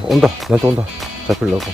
어, 온다. 나한테 온다. 잡히려고.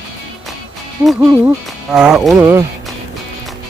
우후. 아, 오늘,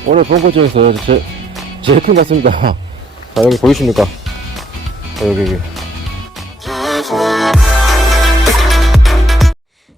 오늘 본거 중에서 제, 제일 큰것 같습니다. 자, 여기 보이십니까? 자, 여기, 여기.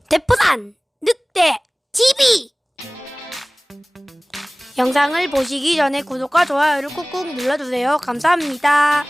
대포산 늑대 TV 영상을 보시기 전에 구독과 좋아요를 꾹꾹 눌러주세요. 감사합니다.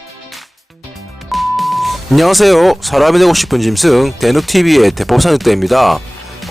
안녕하세요. 사람이 되고 싶은 짐승 대늑TV의 대법산늑대입니다.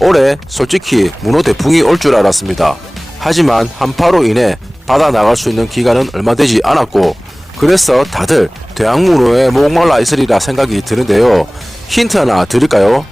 올해 솔직히 문어 대풍이 올 줄 알았습니다. 하지만 한파로 인해 바다 나갈 수 있는 기간은 얼마 되지 않았고 그래서 다들 대왕문어에 목말라 있으리라 생각이 드는데요. 힌트 하나 드릴까요?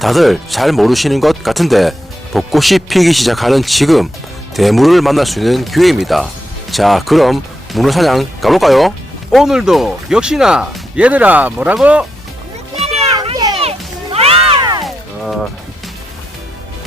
다들 잘 모르시는 것 같은데 벚꽃이 피기 시작하는 지금 대물을 만날 수 있는 기회입니다. 자 그럼 문어 사냥 가볼까요? 오늘도 역시나 얘들아 뭐라고? 아,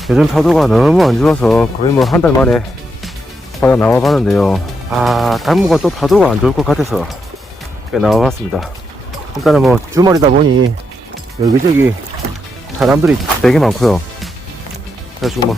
요즘 파도가 너무 안 좋아서 거의 뭐 한 달 만에 바다 나와봤는데요. 아, 당분간 또 파도가 안 좋을 것 같아서 꽤 나와봤습니다. 일단은 뭐 주말이다 보니 여기저기 사람들이 되게 많고요. 그래가지고 뭐,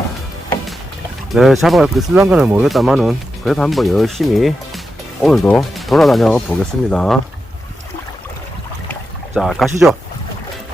네, 잡아갈 그 쓸랑가는 모르겠다만은 그래도 한번 열심히 오늘도 돌아다녀 보겠습니다. 자, 가시죠.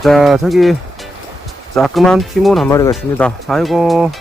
자, 저기 자그만 티몬 한 마리가 있습니다. 아이고,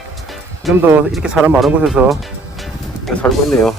지금도 이렇게 사람 많은 곳에서 살고 있네요.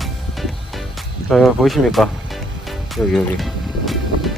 자, 여기 보이십니까? 여기, 여기.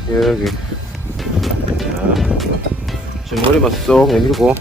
여기. 자, 지금 머리만 쏙 내밀고,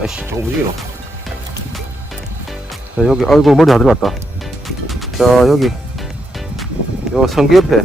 아이씨, 조금 움직이노. 자, 여기, 아이고, 머리 다 들어갔다. 자, 여기. 요 성기 옆에,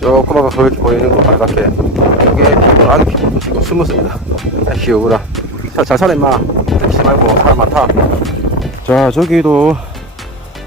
거기 보이는 거 빨갛게. 여기 피부, 안에 피부도 지금 숨었습니다. 야, 귀여워라. 자, 잘 살아, 임마. 지 말고, 사람 많다. 자, 저기도,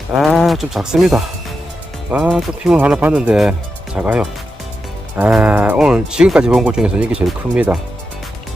아, 좀 작습니다. 아, 또 피문 하나 봤는데, 작아요. 아, 오늘 지금까지 본 것 중에서 이게 제일 큽니다.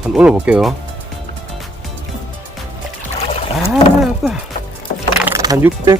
한번 올려볼게요. 아, 한 600.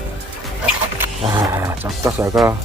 아, 작다, 작아.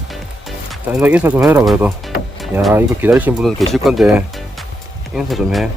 자, 너 인사 좀 해라, 그래도. 야, 이거 기다리신 분들 계실 건데, 인사 좀 해.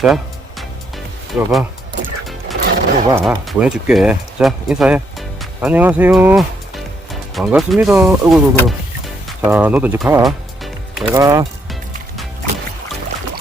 자, 이거 봐. 이거 봐. 보내줄게. 자, 인사해. 안녕하세요. 반갑습니다. 어이구, 어이구. 자, 너도 이제 가. 내가.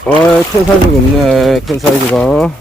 어이, 큰 사이즈가 없네. 큰 사이즈가.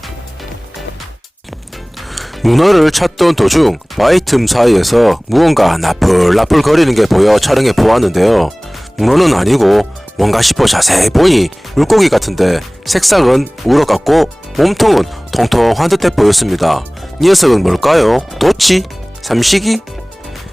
문어를 찾던 도중 바위 틈 사이에서 무언가 나풀나풀 거리는 게 보여 촬영해 보았는데요. 문어는 아니고 뭔가 싶어 자세히 보니 물고기 같은데 색상은 우럭 같고 몸통은 통통한 듯해 보였습니다. 이 녀석은 뭘까요? 도치? 삼식이?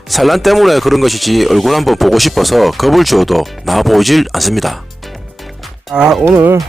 산란 때문에 그런 것이지 얼굴 한번 보고 싶어서 겁을 주어도 나와 보이질 않습니다. 아, 오늘,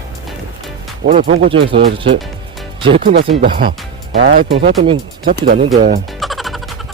오늘 본 것 중에서 제, 제일 큰 것 같습니다. 아, 같으면 잡히지 않는데.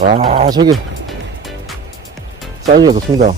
와, 저기, 사이즈가 좋습니다.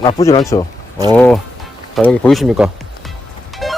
나쁘진 않죠. 어, 자, 여기 보이십니까?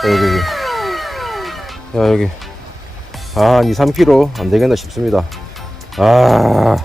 자, 여기, 여기. 야, 여기. 아, 한 2, 3kg 안 되겠나 싶습니다. 아,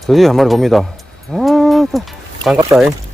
드디어 한 마리 봅니다. 아, 또 반갑다, 잉.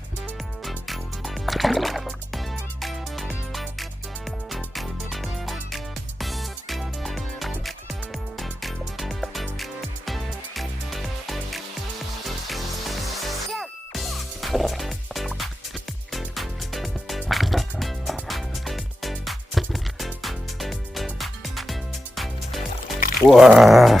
우와,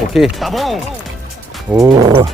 오케이. 오.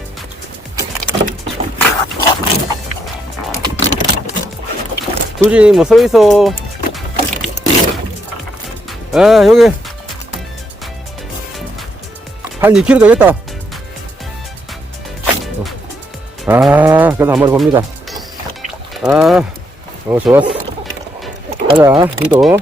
두진이 뭐 서있어. 아, 여기. 한 2kg 되겠다. 아, 그래도 한 마리 봅니다. 아, 어, 좋았어. 가자, 니도.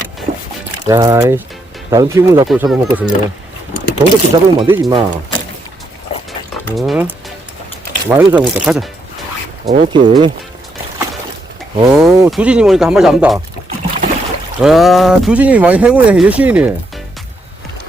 야, 이, 다른 피부를 잡고 잡아먹고 있네. 동백도 잡으면 안 되지, 임마. 응. 많이도 잡았다. 가자. 오케이. 오, 두진이 오니까 한 마리 잡는다. 야, 두진이 많이 행운해. 열심히네.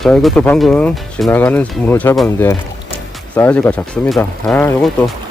자, 이것도 방금 지나가는 문을 잡았는데, 사이즈가 작습니다. 아, 요것도.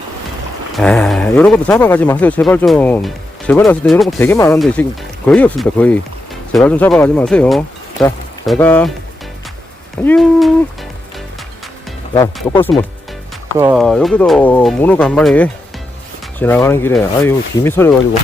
에, 요런 것도 잡아가지 마세요. 제발 좀. 제발 왔을 때 요런 거 되게 많은데, 지금 거의 없습니다. 거의. 제발 좀 잡아가지 마세요. 자, 잘 가. 안녕. 야, 숨어. 자, 여기도 한 마리 지나가는 길에, 아유, 김이 서려가지고.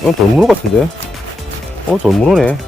이건 돌문어 같은데? 어, 돌문어네.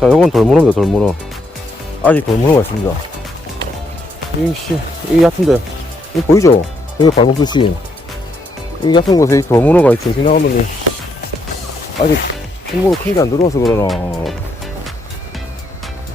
자, 요건 돌문어입니다, 돌문어. 아직 돌문어가 있습니다. 이씨, 이 얕은데. 이 보이죠? 여기 발목 표시. 이 같은 곳에 이 돌문어가 지금 지나가면 아직 흰문어 큰게 안 들어와서 그러나.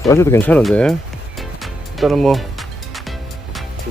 사이즈도 괜찮은데. 일단은 뭐,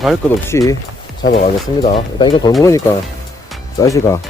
갈 것 없이 잡아가겠습니다. 일단 이건 돌문어니까 사이즈가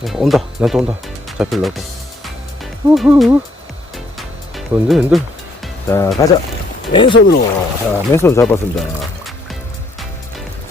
네, 온다. 나한테 온다. 잡히려고. 후후. 흔들 흔들. 자 가자. 맨손으로. 자 맨손 잡았습니다.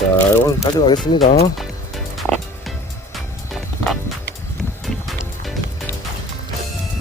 자 이건 가져가겠습니다.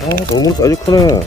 아 너무 사이즈 크네.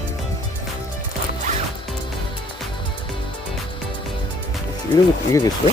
이런 거 이게 됐어?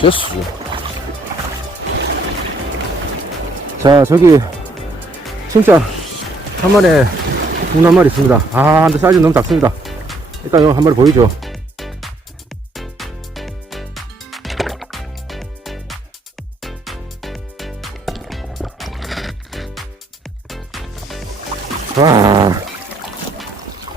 됐어. 자 저기 진짜 한 마리 문한 마리 있습니다 아 근데 사이즈 너무 작습니다 일단 이거 한 마리 보이죠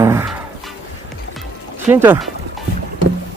아, 진짜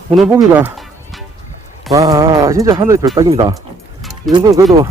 오늘 보기가 와 진짜 하늘의 별따기입니다 이 정도는 그래도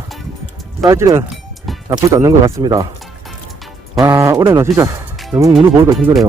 사이즈는 나쁘지 않는 것 같습니다. 와, 올해는 진짜 너무 문을 보기가 힘드네요.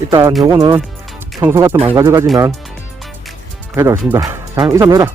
일단 요거는 평소 같으면 안 가져가지만 가져가겠습니다. 자, 이사 매라.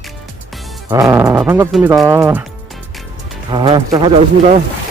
아, 반갑습니다. 아, 자, 가져가겠습니다.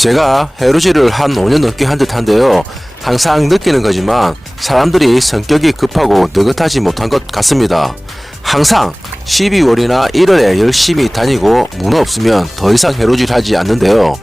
제가 해루질을 한 5년 넘게 한 듯한데요. 항상 느끼는 거지만 사람들이 성격이 급하고 느긋하지 못한 것 같습니다. 항상 12월이나 1월에 열심히 다니고 문어 없으면 더 이상 해루질 하지 않는데요.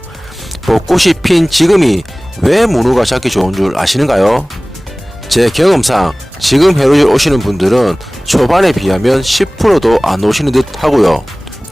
벚꽃이 핀 지금이 왜 문어가 잡기 좋은 줄 아시는가요? 제 경험상 지금 해루질 오시는 분들은 초반에 비하면 10%도 안 오시는 듯 하고요.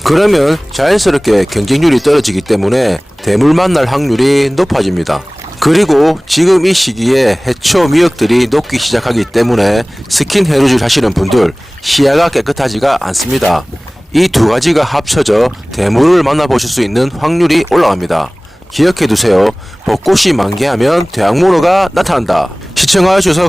그러면 자연스럽게 경쟁률이 떨어지기 때문에 대물 만날 확률이 높아집니다. 그리고 지금 이 시기에 해초 미역들이 녹기 시작하기 때문에 스킨 해루질 하시는 분들 시야가 깨끗하지가 않습니다. 이 두 가지가 합쳐져 대물을 만나보실 수 있는 확률이 올라갑니다. 기억해 두세요. 벚꽃이 만개하면 대학문어가 나타난다. 시청해 주셔서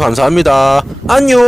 감사합니다. 안녕!